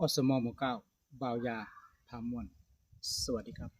อสมอหมู่เก้าบ่าวยาพามวน สวัสดีครับ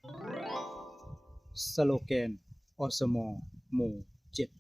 สโลแกนอสมอหมู่เจ็ด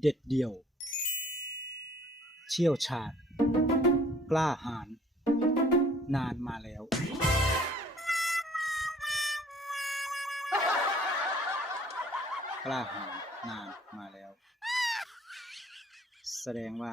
เด็ดเดี่ยว เชี่ยวชาญกล้าหาญนานมาแล้ว กล้าหาญนานมาแล้ว แสดงว่า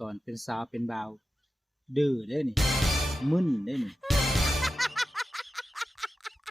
ตอนเป็นสาวเป็นบ่าว ดื้อได้นี่ มึนได้นี่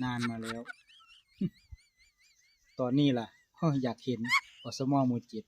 นานมาแล้ว ตอนนี้ล่ะอยากเห็นอสมอมูจิต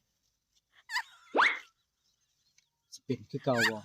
สเป็นคือเก่าบ่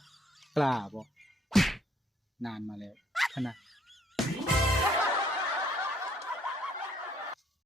กล้าบ่นานมาแล้วพะนะ